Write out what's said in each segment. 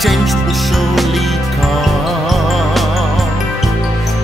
change will surely come.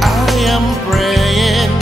I am praying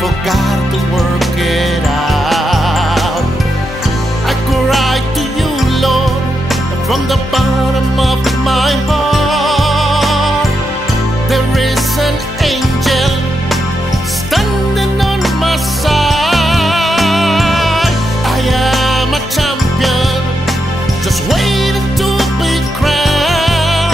for God to work it out. I cry to you, Lord, from the bottom of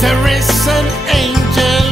There is an angel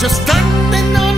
just standing on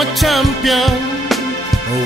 am a champion,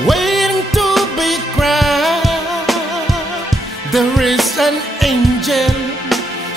waiting to be crowned. There is an angel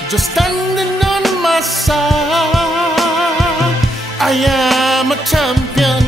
just standing on my side. I am a champion,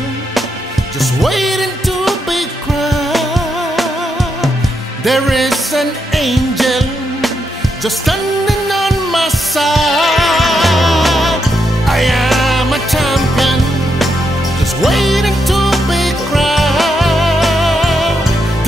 just waiting to be crowned. There is an angel just standing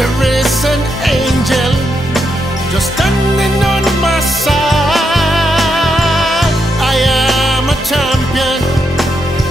There is an angel just standing on my side. I am a champion,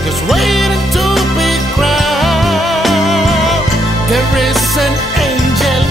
just waiting to be crowned. There is an angel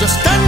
just standing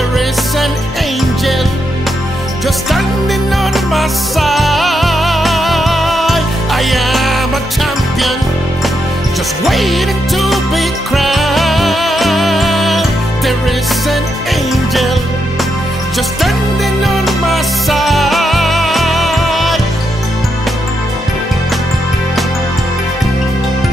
there is an angel just standing on my side. I am a champion, just waiting to be crowned.